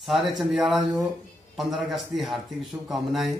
सारे चंदियाड़ा जो 15 अगस्त की हार्दिक शुभकामनाएँ,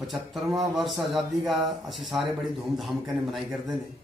पचहत्तरवा वर्ष आज़ादी का असं सारे बड़ी धूमधाम कने मनाई करते हैं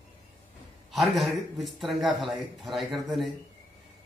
हर घर तिरंगा फैलाई फहराई करते हैं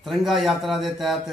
तिरंगा यात्रा के तहत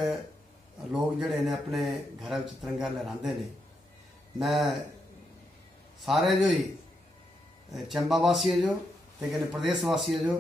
लोग जड़े ने अपने घर तिरंगा लहराते हैं मैं सारे जो ही चंबा वासियों जो तो प्रदेश वासियों जो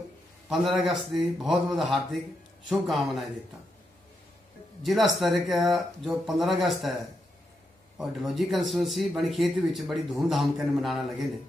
पंद्रह अगस्त की बहुत बहुत हार्दिक शुभकामनाएँ देता हूँ। जिला स्तर का जो पंद्रह अगस्त है, और डलहौजी बड़ी खेत में बड़ी धूमधाम ਕਰਨ ਮਨਾਣਾ लगे ने।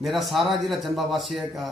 मेरा सारा जिला चंबा वासिया का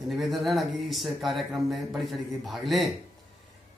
निवेदन रहना कि इस कार्यक्रम में बड़ी चढ़ी के भाग लें।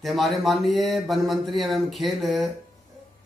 तो हमारे माननीय वन मंत्री एवं खेल,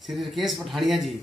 श्री राकेश पठानिया जी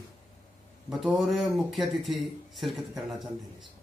बतौर मुख्य अतिथि शिरकत करना चाहते हैं इसमें